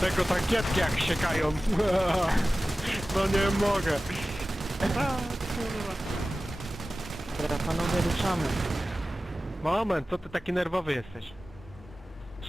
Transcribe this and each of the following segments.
Tego tankietki jak siekają. No nie mogę. A, kurwa. Teraz panowie ruszamy. Moment, co ty taki nerwowy jesteś?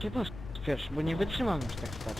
Szybko spiesz, bo nie wytrzymam już tak stać.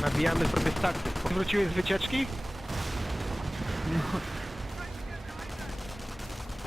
Nabijamy sobie starty. Wróciłeś z wycieczki?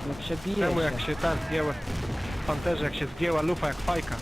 No przebiję Czemu się. jak się ta zgięła, w panterze jak się zgięła lufa jak fajka.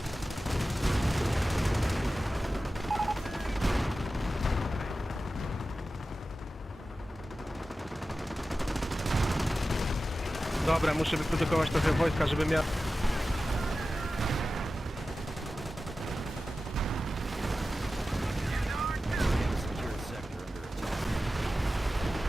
Dobra, muszę wyprodukować trochę wojska, żeby miał...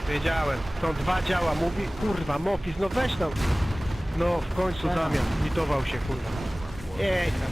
Wiedziałem, są dwa działa, mówi, kurwa, Mofis, no weź tam. No, w końcu. Damian, litował się, kurwa. Ej, tam.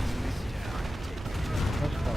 Dostał.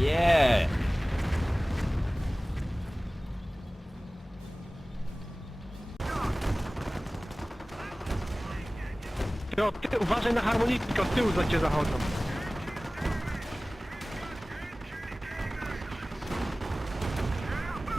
Yeah! Ty, od ty, uważaj na harmoniki, od tyłu za cię zachodzą.